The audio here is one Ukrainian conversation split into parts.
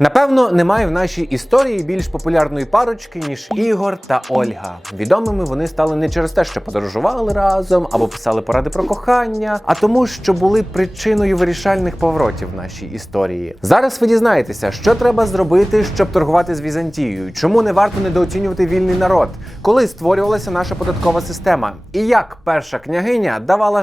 Напевно, немає в нашій історії більш популярної парочки, ніж Ігор та Ольга. Відомими вони стали не через те, що подорожували разом або писали поради про кохання, а тому, що були причиною вирішальних поворотів в нашій історії. Зараз ви дізнаєтеся, що треба зробити, щоб торгувати з Візантією, чому не варто недооцінювати вільний народ, коли створювалася наша податкова система, і як перша княгиня давала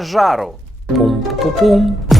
жару. Пум-пу-пум.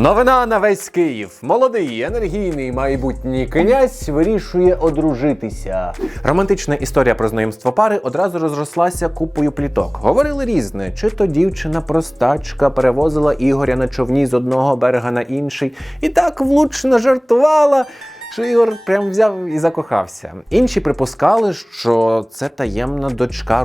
Новина на весь Київ. Молодий, енергійний майбутній князь вирішує одружитися. Романтична історія про знайомство пари одразу розрослася купою пліток. Говорили різне: чи то дівчина простачка перевозила Ігоря на човні з одного берега на інший, і так влучно жартувала. Що Ігор прям взяв і закохався. Інші припускали, що це таємна дочка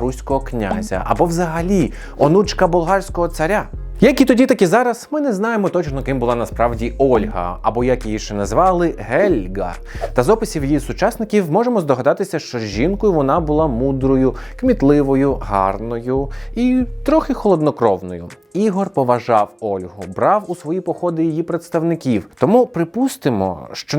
руського князя або взагалі онучка болгарського царя. Як і тоді, так і зараз, ми не знаємо точно, ким була насправді Ольга, або як її ще назвали Гельга. Та з описів її сучасників можемо здогадатися, що жінкою вона була мудрою, кмітливою, гарною і трохи холоднокровною. Ігор поважав Ольгу, брав у свої походи її представників. Тому припустимо, що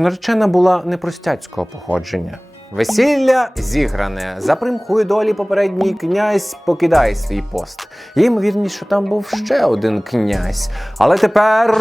наречена була непростяцького походження. Весілля зігране. За примхою долі попередній князь покидає свій пост. Ймовірніше, там був ще один князь. Але тепер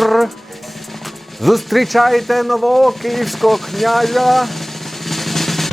зустрічайте нового київського князя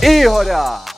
Ігоря.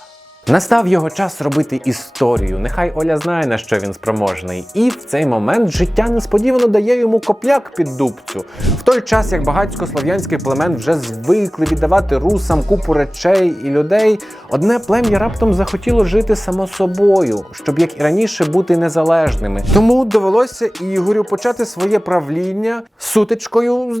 Настав його час робити історію. Нехай Оля знає, на що він спроможний. І в цей момент життя несподівано дає йому копляк під дубцю. В той час, як багатько слов'янських племен вже звикли віддавати русам купу речей і людей, одне плем'я раптом захотіло жити само собою, щоб як і раніше бути незалежними. Тому довелося Ігорю почати своє правління сутичкою з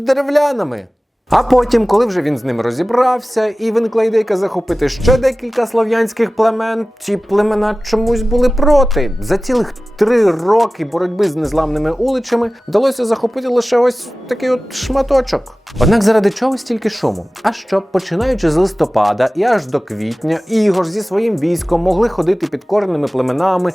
деревлянами. А потім, коли вже він з ним розібрався, і виникла ідейка захопити ще декілька слов'янських племен, ці племена чомусь були проти. За цілих три роки боротьби з незламними уличами вдалося захопити лише ось такий от шматочок. Однак заради чого стільки шуму? А щоб, починаючи з листопада і аж до квітня, Ігор зі своїм військом могли ходити під кореними племенами,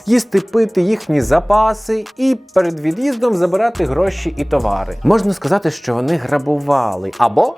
їсти пити їхні запаси і перед від'їздом забирати гроші і товари. Можна сказати, що вони грабували або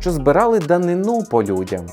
що збирали данину по людям.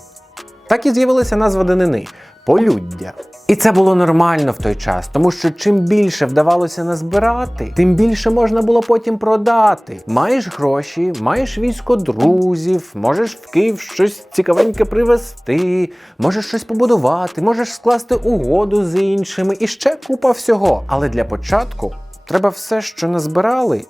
Так і з'явилася назва данини полюддя. І це було нормально в той час, тому що чим більше вдавалося назбирати, тим більше можна було потім продати. Маєш гроші, маєш військо друзів, можеш в Київ щось цікавеньке привезти, можеш щось побудувати, можеш скласти угоду з іншими і ще купа всього. Але для початку треба все, що назбирали,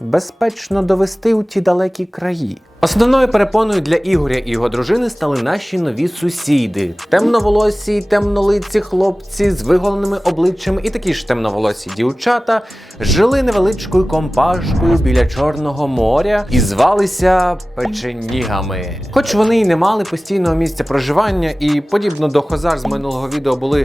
безпечно довести у ті далекі краї. Основною перепоною для Ігоря і його дружини стали наші нові сусіди: темноволосі, темнолиці хлопці з виголеними обличчями і такі ж темноволосі дівчата жили невеличкою компашкою біля Чорного моря і звалися печенігами. Хоч вони й не мали постійного місця проживання і, подібно до хозар з минулого відео, були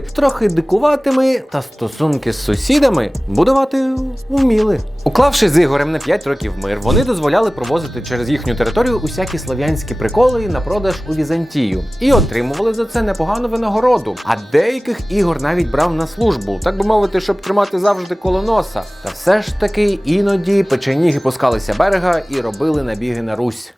трохи дикуватими, та стосунки з сусідами будувати вміли. Уклавши з Ігорем на 5 років мир, вони дозволяли провозити через їхню територію усякі слов'янські приколи на продаж у Візантію і отримували за це непогану винагороду. А деяких ігор навіть брав на службу, так би мовити, щоб тримати завжди коло носа. Та все ж таки іноді печеніги пускалися берега і робили набіги на Русь.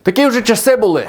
Такі вже часи були.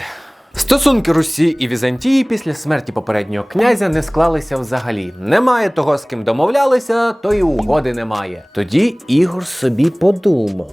Стосунки Русі і Візантії після смерті попереднього князя не склалися взагалі. Немає того, з ким домовлялися, то і угоди немає. Тоді Ігор собі подумав.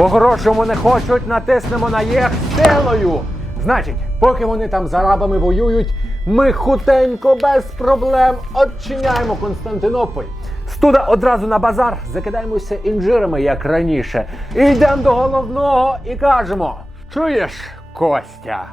По-хорошому не хочуть, натиснемо на їх силою. Значить, поки вони там з арабами воюють, ми хутенько без проблем очиняємо Константинополь. Студа одразу на базар, закидаємося інжирами, як раніше. І йдемо до головного і кажемо: чуєш, Костя?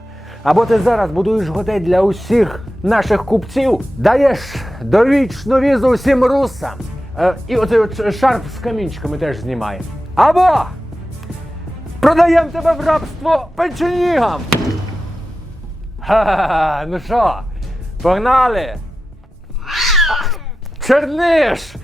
Або ти зараз будуєш готель для усіх наших купців, даєш довічну візу всім русам. Е, і оцей от шарф з камінчиками теж знімає. Або Продаємо тебе в рабство печенігам. Ха-ха-ха, ну що, погнали? Черниш!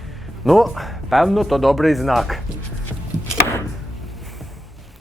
Ну, певно, то добрий знак.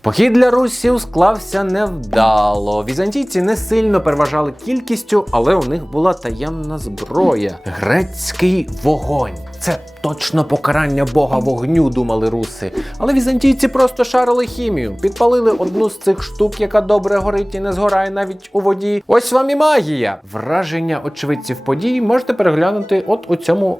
Похід для русів склався невдало. Візантійці не сильно переважали кількістю, але у них була таємна зброя грецький вогонь. Це точно покарання бога вогню, думали руси. Але візантійці просто шарили хімію, підпалили одну з цих штук, яка добре горить і не згорає навіть у воді. Ось вам і магія. Враження очевидців подій можете переглянути от у цьому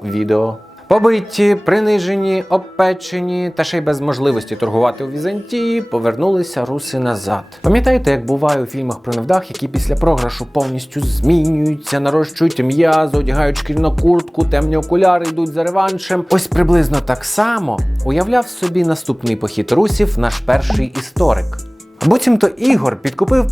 відео. Побиті, принижені, обпечені та ще й без можливості торгувати у Візантії, повернулися руси назад. Пам'ятаєте, як буває у фільмах про невдах, які після програшу повністю змінюються, нарощують м'язи, одягають шкірну куртку, темні окуляри йдуть за реваншем. Ось приблизно так само уявляв собі наступний похід русів наш перший історик. Буцімто Ігор підкупив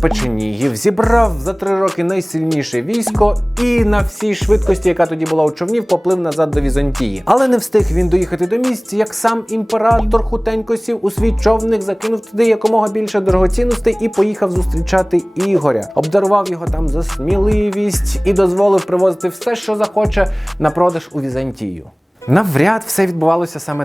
печенігів, зібрав за три роки найсильніше військо і на всій швидкості, яка тоді була у човнів, поплив назад до Візантії. Але не встиг він доїхати до місця, як сам імператор хутенько сів у свій човник, закинув туди якомога більше дорогоцінностей і поїхав зустрічати Ігоря. Обдарував його там за сміливість і дозволив привозити все, що захоче, на продаж у Візантію. Навряд все відбувалося саме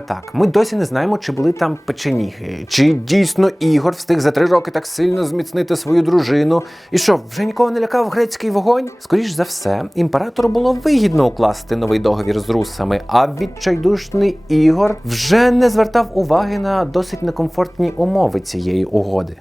так. Ми досі не знаємо, чи були там печеніги, чи дійсно Ігор встиг за три роки так сильно зміцнити свою дружину. І що, вже нікого не лякав грецький вогонь? Скоріш за все, імператору було вигідно укласти новий договір з русами, а відчайдушний Ігор вже не звертав уваги на досить некомфортні умови цієї угоди.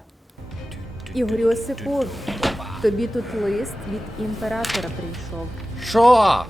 Ігор Йосипович, тобі тут лист від імператора прийшов. Що?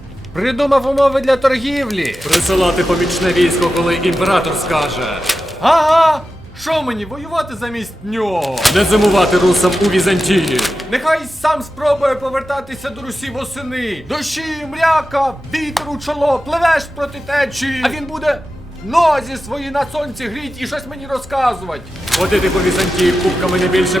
Придумав умови для торгівлі. Присилати помічне військо, коли імператор скаже. Ага! Що мені воювати замість нього? Не зимувати русам у Візантії. Нехай сам спробує повертатися до Русі восени. Дощі, мряка, вітер у чоло, пливеш проти течії, а він буде нозі свої на сонці гріть і щось мені розказувати. Ходити по Візантії кубками не більше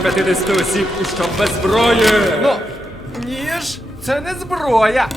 50 осіб, і щоб без зброї. Ну, ніж це не зброя.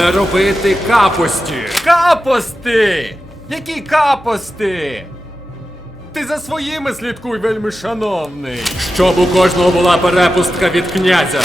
Не робити капості. Капости! Які капости? Ти за своїми слідкуй, вельми шановний. Щоб у кожного була перепустка від князя.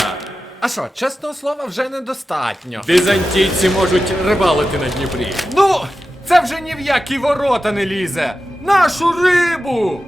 А що, чесного слова вже недостатньо. Візантійці можуть рибалити на Дніпрі. Ну, це вже ні в які ворота не лізе. Нашу рибу!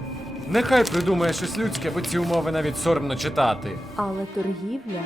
Нехай придумає щось людське, бо ці умови навіть соромно читати. Але торгівля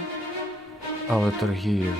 Але торгівля.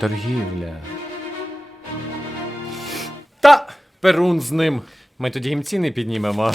Торгівля. Та перун з ним. Ми тоді їм ціни піднімемо.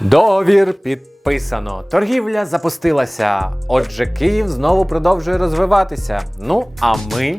Довір підписано. Торгівля запустилася. Отже, Київ знову продовжує розвиватися. Ну, а ми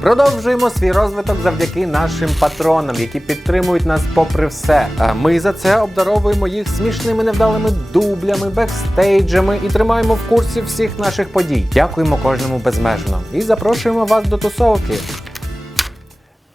продовжуємо свій розвиток завдяки нашим патронам, які підтримують нас попри все. А ми за це обдаровуємо їх смішними невдалими дублями, бекстейджами і тримаємо в курсі всіх наших подій. Дякуємо кожному безмежно і запрошуємо вас до тусовки.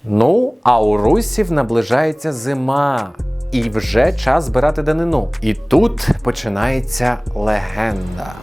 Ну, а у русів наближається зима. І вже час збирати данину. І тут починається легенда.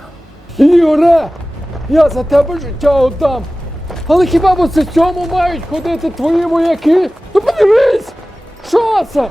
Юре, я за тебе життя отдам. Але хіба оце цьому мають ходити твої вояки? Ну подивись! Що це?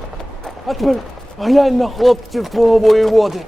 А тепер глянь на хлопців твого воєводи.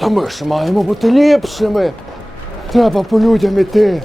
Та ми ж маємо бути ліпшими. Треба по людям іти.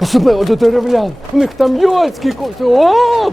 Особливо до деревлян. У них там коси. О!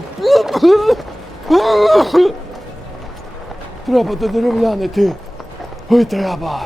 Треба до деревлян іти. Ой, треба.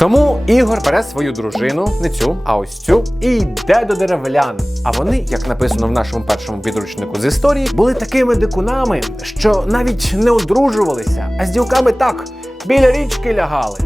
Тому Ігор бере свою дружину, не цю, а ось цю, і йде до деревлян. А вони, як написано в нашому першому підручнику з історії, були такими дикунами, що навіть не одружувалися, а з дівками так біля річки лягали.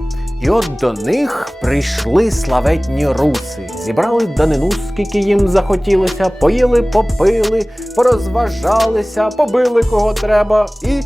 І от до них прийшли славетні руси, зібрали данину, скільки їм захотілося, поїли, попили, порозважалися, побили кого треба і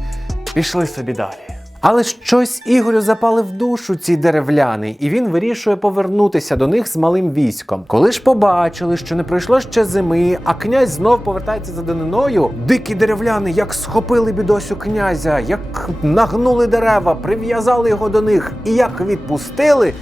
пішли собі далі. Але щось Ігорю запали в душу ці деревляни, і він вирішує повернутися до них з малим військом. Коли ж побачили, що не пройшло ще зими, а князь знов повертається за даниною, дикі деревляни як схопили бідосю князя, як нагнули дерева, прив'язали його до них і як відпустили,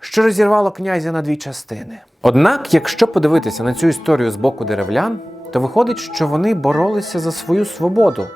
що розірвало князя на дві частини. Однак, якщо подивитися на цю історію з боку деревлян, то виходить, що вони боролися за свою свободу.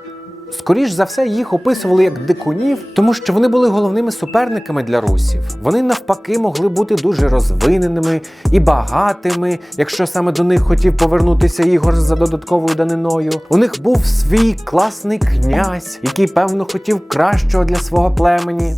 Скоріш за все, їх описували як дикунів, тому що вони були головними суперниками для русів. Вони навпаки могли бути дуже розвиненими і багатими, якщо саме до них хотів повернутися Ігор за додатковою даниною. У них був свій класний князь, який певно хотів кращого для свого племені.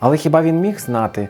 Але хіба він міг знати,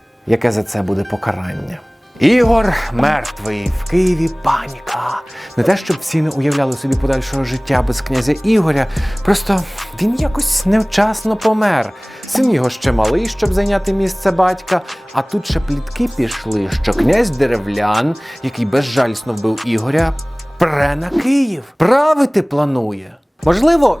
яке за це буде покарання? Ігор мертвий, в Києві паніка. Не те, щоб всі не уявляли собі подальшого життя без князя Ігоря, просто він якось невчасно помер. Син його ще малий, щоб зайняти місце батька. А тут ще плітки пішли, що князь деревлян, який безжалісно вбив Ігоря, пре на Київ. Правити планує. Можливо,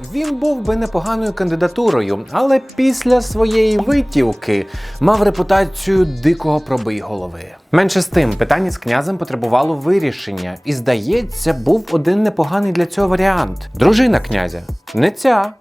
він був би непоганою кандидатурою, але після своєї витівки мав репутацію дикого пробийголови. Менше з тим, питання з князем потребувало вирішення, і здається, був один непоганий для цього варіант: дружина князя. Не ця,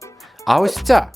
а ось ця.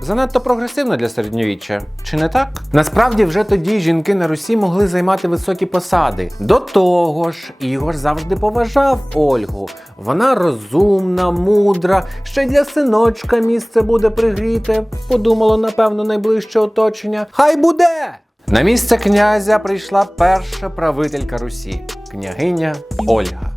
Занадто прогресивно для середньовіччя, чи не так? Насправді вже тоді жінки на Русі могли займати високі посади. До того ж, Ігор завжди поважав Ольгу. Вона розумна, мудра, ще й для синочка місце буде пригріте. Подумало, напевно, найближче оточення. Хай буде! На місце князя прийшла перша правителька Русі княгиня Ольга.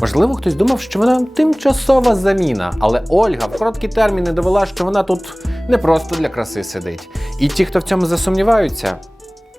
Можливо, хтось думав, що вона тимчасова заміна, але Ольга в короткі терміни довела, що вона тут не просто для краси сидить. І ті, хто в цьому засумніваються,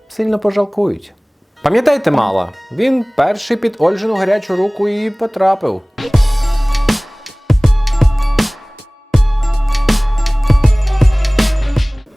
сильно пожалкують. Пам'ятайте, мала, він перший під Ольжину гарячу руку і потрапив.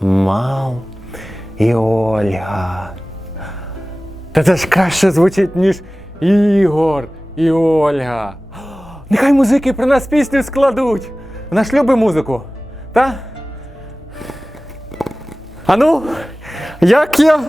Мал і Ольга. Та це ж краще звучить, ніж Ігор і Ольга. Нехай музики про нас пісню складуть. Ж любить музику, та? Ану, як я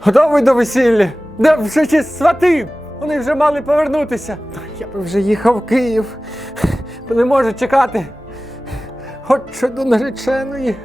готовий до весілля? Де вже ті свати? Вони вже мали повернутися. Я би вже їхав в Київ. Не можу чекати. Хочу до нареченої.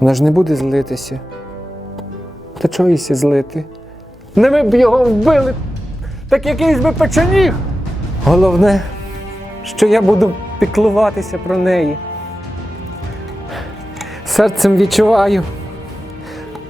Вона ж не буде злитися. Та чого їйся злити? Не ми б його вбили, так якийсь би печеніг. Головне, що я буду піклуватися про неї. Серцем відчуваю,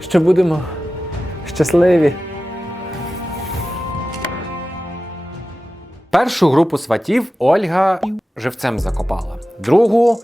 що будемо щасливі. Першу групу сватів Ольга живцем закопала, другу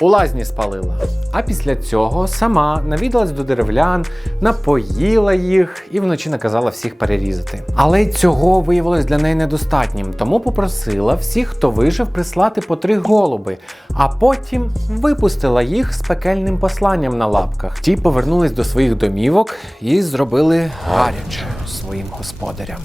у лазні спалила. А після цього сама навідалась до деревлян, напоїла їх і вночі наказала всіх перерізати. Але цього виявилось для неї недостатнім, тому попросила всіх, хто вижив, прислати по три голуби, а потім випустила їх з пекельним посланням на лапках. Ті повернулись до своїх домівок і зробили гаряче своїм господарям.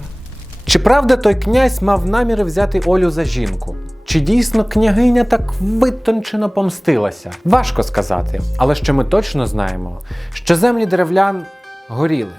Чи правда той князь мав наміри взяти Олю за жінку? Чи дійсно княгиня так витончено помстилася? Важко сказати, але що ми точно знаємо, що землі деревлян горіли.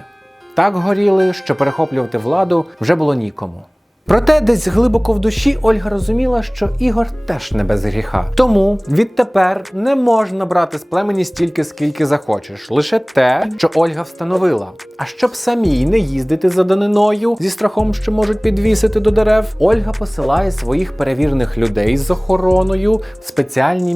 Так горіли, що перехоплювати владу вже було нікому. Проте десь глибоко в душі Ольга розуміла, що Ігор теж не без гріха. Тому відтепер не можна брати з племені стільки, скільки захочеш, лише те, що Ольга встановила. А щоб самій не їздити за даниною зі страхом, що можуть підвісити до дерев, Ольга посилає своїх перевірених людей з охороною в спеціальні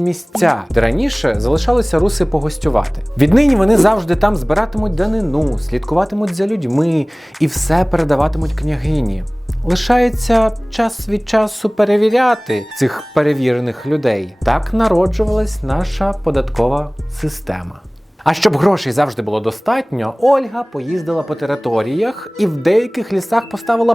місця, де раніше залишалися руси погостювати. Віднині вони завжди там збиратимуть данину, слідкуватимуть за людьми і все передаватимуть княгині. Лишається час від часу перевіряти цих перевірених людей. Так народжувалась наша податкова система. А щоб грошей завжди було достатньо, Ольга поїздила по територіях і в деяких лісах поставила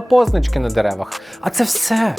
позначки на деревах. А це все.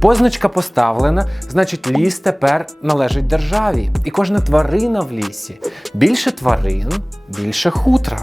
Позначка поставлена, значить, ліс тепер належить державі. І кожна тварина в лісі. Більше тварин, більше хутра.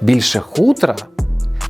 Більше хутра,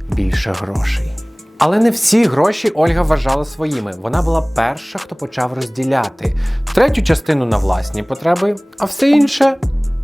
більше грошей. Але не всі гроші Ольга вважала своїми. Вона була перша, хто почав розділяти третю частину на власні потреби, а все інше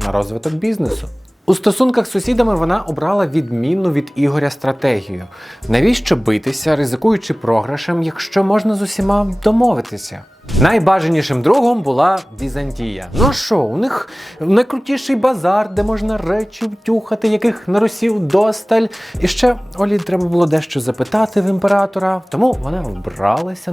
на розвиток бізнесу. У стосунках з сусідами вона обрала відмінну від Ігоря стратегію. Навіщо битися, ризикуючи програшем, якщо можна з усіма домовитися? Найбажанішим другом була Візантія. Ну що, у них найкрутіший базар, де можна речі втюхати, яких на Русі досталь. І ще Олі треба було дещо запитати в імператора, тому вона вбралася,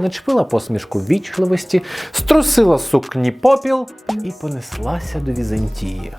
начепила посмішку вічливості, струсила сукні попіл і понеслася до Візантії.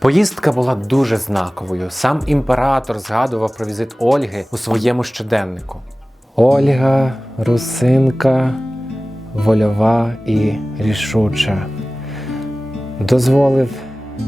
Поїздка була дуже знаковою. Сам імператор згадував про візит Ольги у своєму щоденнику. Ольга, русинка, вольова і рішуча. Дозволив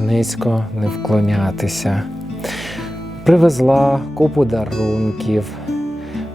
низько не вклонятися. Привезла купу дарунків,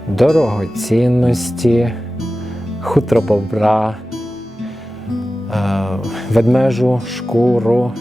дорогоцінності, хутро бобра, е, ведмежу шкуру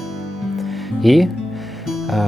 і е,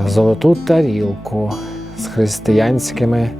золоту тарілку з християнськими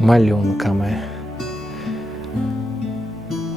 малюнками.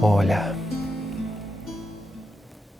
Оля.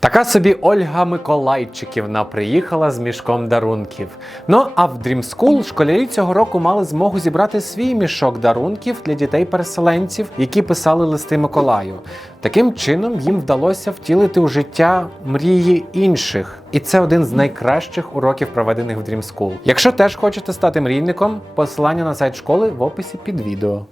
Така собі Ольга Миколайчиківна приїхала з мішком дарунків. Ну а в Dream School школярі цього року мали змогу зібрати свій мішок дарунків для дітей-переселенців, які писали листи Миколаю. Таким чином їм вдалося втілити у життя мрії інших. І це один з найкращих уроків, проведених в Dream School. Якщо теж хочете стати мрійником, посилання на сайт школи в описі під відео.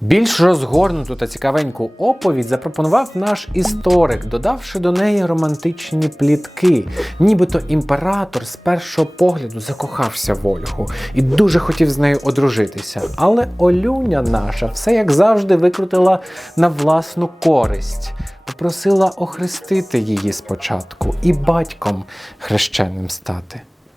Більш розгорнуту та цікавеньку оповідь запропонував наш історик, додавши до неї романтичні плітки. Нібито імператор з першого погляду закохався в Ольгу і дуже хотів з нею одружитися. Але Олюня наша все як завжди викрутила на власну користь. Попросила охрестити її спочатку і батьком хрещеним стати.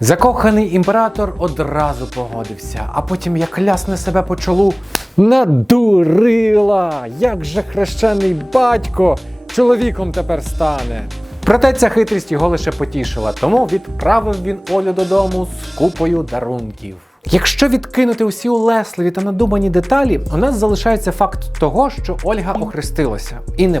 Закоханий імператор одразу погодився, а потім як лясне себе по чолу. Надурила! Як же хрещений батько чоловіком тепер стане? Проте ця хитрість його лише потішила, тому відправив він Олю додому з купою дарунків. Якщо відкинути усі улесливі та надумані деталі, у нас залишається факт того, що Ольга охрестилася. І не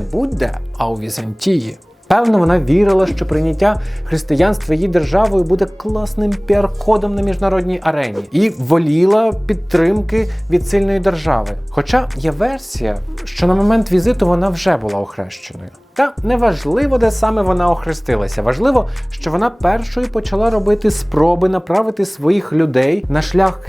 будь-де, а у Візантії. Певно, вона вірила, що прийняття християнства її державою буде класним піар-кодом на міжнародній арені і воліла підтримки від сильної держави. Хоча є версія, що на момент візиту вона вже була охрещеною. Та неважливо, де саме вона охрестилася. Важливо, що вона першою почала робити спроби направити своїх людей на шлях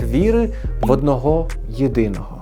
віри в одного єдиного.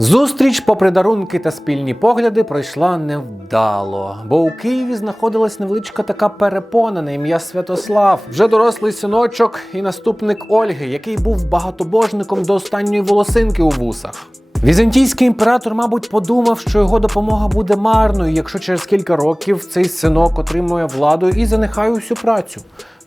Зустріч, попри дарунки та спільні погляди, пройшла невдало, бо у Києві знаходилась невеличка така перепона на ім'я Святослав, вже дорослий синочок і наступник Ольги, який був багатобожником до останньої волосинки у вусах. Візантійський імператор, мабуть, подумав, що його допомога буде марною, якщо через кілька років цей синок отримує владу і занехає усю працю.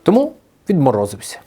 Тому відморозився.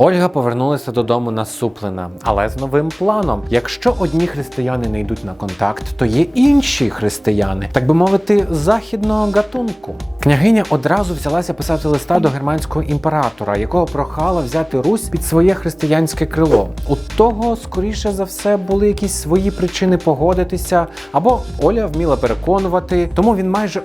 Ольга повернулася додому насуплена, але з новим планом. Якщо одні християни не йдуть на контакт, то є інші християни, так би мовити, західного гатунку. Княгиня одразу взялася писати листа до германського імператора, якого прохала взяти Русь під своє християнське крило. У того, скоріше за все, були якісь свої причини погодитися, або Оля вміла переконувати, тому він майже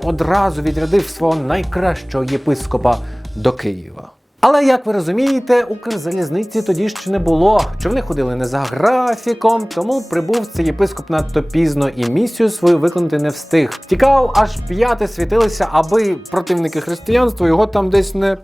одразу відрядив свого найкращого єпископа до Києва. Але як ви розумієте, Укрзалізниці тоді ще не було. Човни ходили не за графіком, тому прибув цей єпископ надто пізно і місію свою виконати не встиг. Тікав, аж п'яти світилися, аби противники християнства його там десь не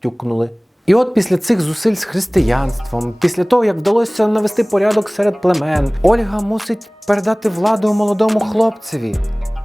тюкнули. І от після цих зусиль з християнством, після того як вдалося навести порядок серед племен, Ольга мусить передати владу молодому хлопцеві,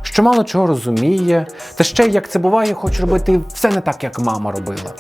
що мало чого розуміє, та ще як це буває, хоче робити все не так, як мама робила.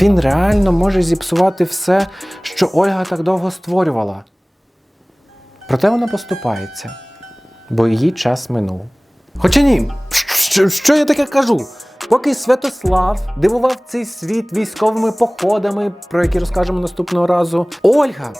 Він реально може зіпсувати все, що Ольга так довго створювала. Проте вона поступається, бо її час минув. Хоча ні, що, що я таке кажу? Поки Святослав дивував цей світ військовими походами, про які розкажемо наступного разу, Ольга,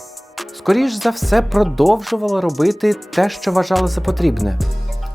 скоріш за все, продовжувала робити те, що вважала за потрібне.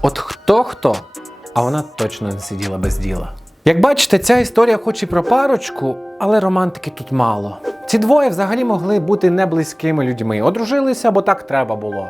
От хто хто, а вона точно не сиділа без діла. Як бачите, ця історія хоч і про парочку, але романтики тут мало. Ці двоє взагалі могли бути неблизькими людьми, одружилися, бо так треба було.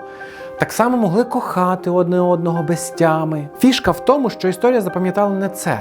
Так само могли кохати одне одного без тями. Фішка в тому, що історія запам'ятала не це,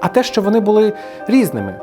а те, що вони були різними.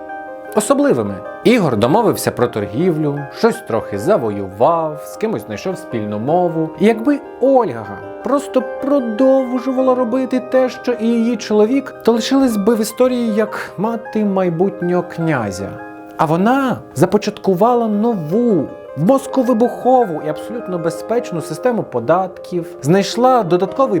особливими. Ігор домовився про торгівлю, щось трохи завоював, з кимось знайшов спільну мову. І якби Ольга просто продовжувала робити те, що і її чоловік, то лишились би в історії як мати майбутнього князя. А вона започаткувала нову мозковибухову і абсолютно безпечну систему податків, знайшла додатковий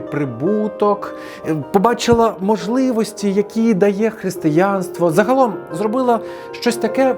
прибуток, е, побачила можливості, які дає християнство. Загалом зробила щось таке,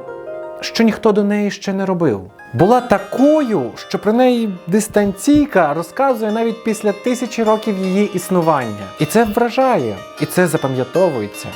що ніхто до неї ще не робив. Була такою, що про неї дистанційка розказує навіть після тисячі років її існування. І це вражає, і це запам'ятовується.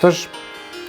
Тож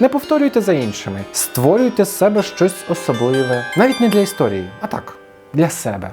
не повторюйте за іншими, створюйте з себе щось особливе, навіть не для історії, а так, для себе.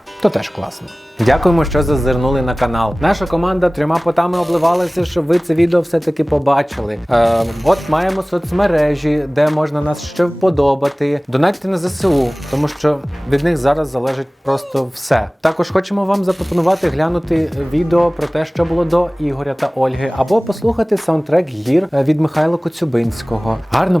То теж класно. Дякуємо, що зазирнули на канал. Наша команда трьома потами обливалася, щоб ви це відео все-таки побачили. Е, от маємо соцмережі, де можна нас ще вподобати. Донатьте на ЗСУ, тому що від них зараз залежить просто все. Також хочемо вам запропонувати глянути відео про те, що було до Ігоря та Ольги, або послухати саундтрек гір е, від Михайла Коцюбинського. Гарно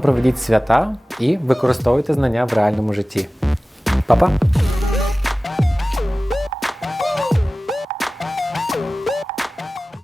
проведіть свята і використовуйте знання в реальному житті. Па-па!